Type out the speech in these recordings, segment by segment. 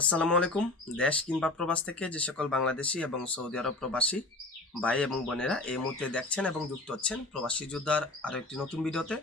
আসসালামু আলাইকুম। দেশ কিংবা প্রবাস থেকে যে সকল বাংলাদেশি এবং সৌদি আরব প্রবাসী, ভাই এবং বোনেরা এই মুহূর্তে দেখছেন এবং যুক্ত হচ্ছেন প্রবাসী যোদ্ধার আরও একটি নতুন ভিডিওতে।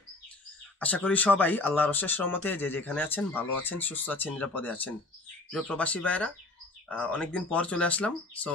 আশা করি সবাই আল্লাহর অশেষ রহমতে যে যেখানে আছেন, ভালো আছেন, সুস্থ আছেন, নিরাপদে আছেন। প্রিয় প্রবাসী ভাইয়েরা অনেকদিন পর চলে আসলাম, সো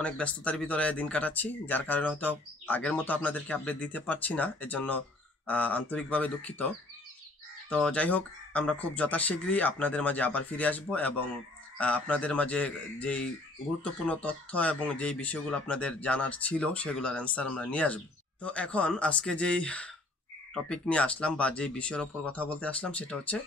অনেক ব্যস্ততার ভিতরে দিন কাটাচ্ছি, যার কারণে হয়তো আগের মতো আপনাদেরকে আপডেট দিতে পারছি না এর জন্য আন্তরিকভাবে দুঃখিত। তো যাই হোক, আমরা খুব যথাশীঘ্রই আপনাদের মাঝে আবার ফিরে আসব এবং আপনাদের মাঝে যেই গুরুত্বপূর্ণ তথ্য এবং যেই বিষয়গুলো আপনাদের জানার ছিল সেগুলোর অ্যান্সার আমরা নিয়ে আসব। তো এখন আজকে যেই টপিক নিয়ে আসলাম বা যেই বিষয়ের ওপর কথা বলতে আসলাম সেটা হচ্ছে,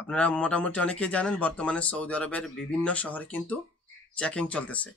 আপনারা মোটামুটি অনেকেই জানেন বর্তমানে সৌদি আরবের বিভিন্ন শহরে কিন্তু চেকিং চলতেছে।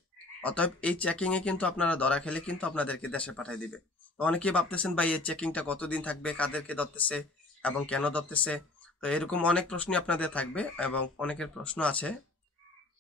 অতএব এই চেকিংয়ে কিন্তু আপনারা ধরা খেলে কিন্তু আপনাদেরকে দেশে পাঠিয়ে দিবে। তো অনেকেই ভাবতেছেন, ভাই, এই চেকিংটা কতদিন থাকবে? কাদেরকে ধরতেছে? এবং কেন ধরতেছে? তো এরকম অনেক প্রশ্নই আপনাদের থাকবে এবং অনেকের প্রশ্ন আছে।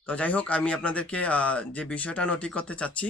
তো যাই হোক, আমি আপনাদেরকে যে বিষয়টা নোটিক করতে চাচ্ছি,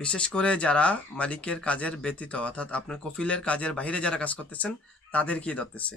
বিশেষ করে যারা মালিকের কাজের ব্যতীত, অর্থাৎ আপনার কফিলের কাজের বাইরে যারা কাজ করতেছেন তাদেরকেই ধরতেছে?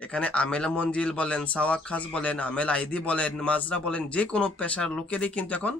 এখানে আমেলা মঞ্জিল বলেন, সাওয়াক খাস বলেন, আমেল আইদি বলেন, মাজরা বলেন, যে কোনো পেশার লোকেরই কিন্তু এখন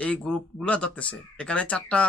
এই গ্রুপগুলো ধরতেছে। এখানে চারটা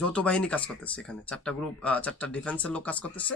যৌথ বাহিনী কাজ করতেছে এখানে। চারটা গ্রুপ চারটা ডিফেন্সের লোক কাজ করতেছে।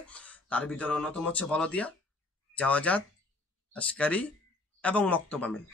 তার ভিতরে অন্যতম হচ্ছে বলদিয়া জাওয়াজাত আশকারি এবং মক্তবামিল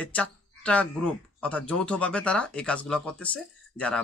এই চারটা গ্রুপ অর্থাৎ যৌথভাবে তারা এই কাজগুলো করতেছে। যারা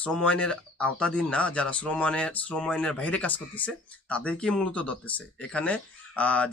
শ্রম আইনের আওতাধীন না, যারা শ্রম আইনের শ্রম আইনের বাইরে কাজ করতেছে, তাদেরকেই মূলত ধরতেছে। এখানে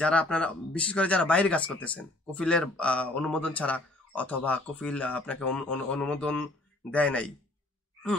যারা আপনারা, বিশেষ করে যারা বাইরে কাজ করতেছেন, কফিলের অনুমোদন ছাড়া অথবা কফিল আপনাকে অনু- অনু- অনুমোদন দেয় নাই।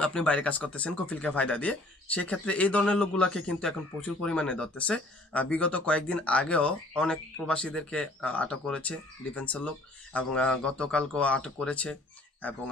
আপনি বাইরে কাজ করতেছেন কফিলকে ফায়দা দিয়ে। সেক্ষেত্রে এই ধরনের লোকগুলাকে কিন্তু এখন প্রচুর পরিমাণে ধরতেছে। বিগত কয়েকদিন আগেও অনেক প্রবাসীদেরকে আটক করেছে ডিফেন্সের লোক এবং গতকালকেও আটক করেছে এবং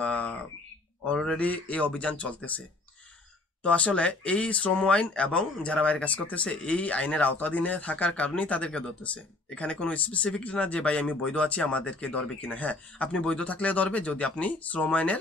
অলরেডি এই অভিযান চলতেছে। তো আসলে এই শ্রম আইন এবং যারা বাইরে কাজ করতেছে, এই আইনের আওতাধীনে থাকার কারণেই তাদেরকে ধরতেছে। এখানে কোনো স্পেসিফিক না যে, ভাই, আমি বৈধ আছি, আমাদেরকে ধরবে কিনা? হ্যাঁ আপনি বৈধ থাকলে ধরবে, যদি আপনি শ্রম আইনের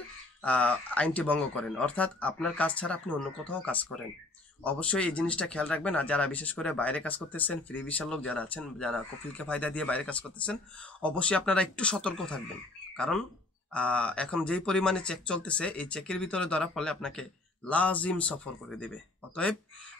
আইনটি ভঙ্গ করেন। অর্থাৎ আপনার কাজ ছাড়া আপনি অন্য কোথাও কাজ করেন। অবশ্যই এই জিনিসটা খেয়াল রাখবেন। আর যারা বিশেষ করে বাইরে কাজ করতেছেন, ফ্রি বিশাল লোক যারা আছেন, যারা কফিলকে ফায়দা দিয়ে বাইরে কাজ করতেছেন, অবশ্যই আপনারা একটু সতর্ক থাকবেন। কারণ এখন যেই পরিমাণে চেক চলতেছে, এই চেকের ভিতরে ধরা পড়লে আপনাকে লাজিম সফর করে দেবে। অতএব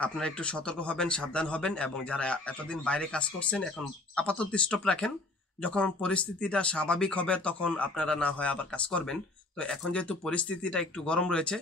আপনারা একটু সতর্ক হবেন, সাবধান হবেন এবং যারা এতদিন বাইরে কাজ করছেন, এখন আপাতত স্টপ রাখেন। যখন পরিস্থিতিটা স্বাভাবিক হবে, তখন আপনারা না হয় আবার কাজ করবেন। তো এখন যেহেতু পরিস্থিতিটা একটু গরম রয়েছে,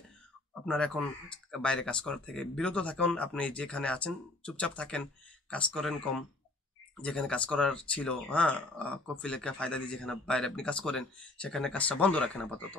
আপনারা এখন বাইরে কাজ করার থেকে বিরত থাকুন। আপনি যেখানে আছেন, চুপচাপ থাকেন, কাজ করেন কম। যেখানে কাজ করার ছিল হ্যাঁ কফিলেকে ফায়দা দিয়ে যেখানে বাইরে আপনি কাজ করেন, সেখানে কাজটা বন্ধ রাখেন আপাতত।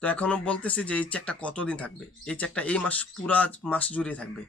তো এখনও বলতেছি যে এই চেকটা কতদিন থাকবে? এই চেকটা এই মাস পুরা মাস জুড়ে থাকবে।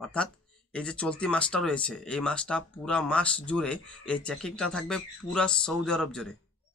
অর্থাৎ এই যে চলতি মাসটা রয়েছে, এই মাসটা পুরা মাস জুড়ে এই চেকিংটা থাকবে পুরা সৌদি আরব জুড়ে।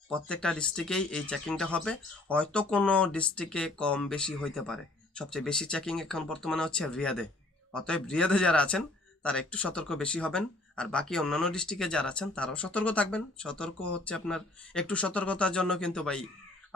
প্রত্যেকটা ডিস্ট্রিক্টেই এই চেকিংটা হবে। হয়তো কোনো ডিস্ট্রিক্টে কম বেশি হইতে পারে। সবচেয়ে বেশি চেকিং এখন বর্তমানে হচ্ছে রিয়াদে। অতএব রিয়াদে যারা আছেন, তারা একটু সতর্ক বেশি হবেন। আর বাকি অন্যান্য ডিস্ট্রিক্টে যারা আছেন, তারাও সতর্ক থাকবেন। সতর্ক হচ্ছে আপনার, একটু সতর্কতার জন্য কিন্তু ভাই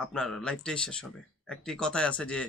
আপনার লাইফটাই শেষ হবে। একটি কথাই আছে যে,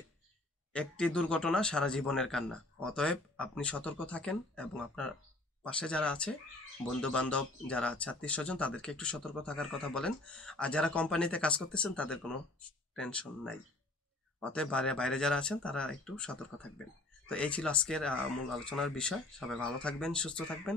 একটি দুর্ঘটনা সারা জীবনের কান্না। অতএব আপনি সতর্ক থাকেন এবং আপনার পাশে যারা আছে বন্ধু বান্ধব যারা আছে আত্মীয় স্বজন তাদেরকে একটু সতর্ক থাকার কথা বলেন। আর যারা কোম্পানিতে কাজ করতেছেন, তাদের কোনো টেনশন নাই। অতএব বাইরে বাইরে যারা আছেন, তারা একটু সতর্ক থাকবেন। তো এই ছিল আজকের মূল আলোচনার বিষয়। সবাই ভালো থাকবেন, সুস্থ থাকবেন।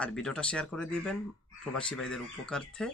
আর ভিডিওটা শেয়ার করে দিবেন প্রবাসী ভাইদের উপকার্থে।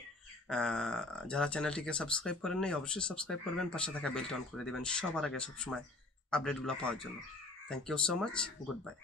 যারা চ্যানেলটিকে সাবস্ক্রাইব করেন নাই, অবশ্যই সাবস্ক্রাইব করবেন, পাশে থাকা বেলটা অন করে দেবেন। সবার আগে সবসময় আপডেটগুলো পাওয়ার জন্য। Thank you so much goodbye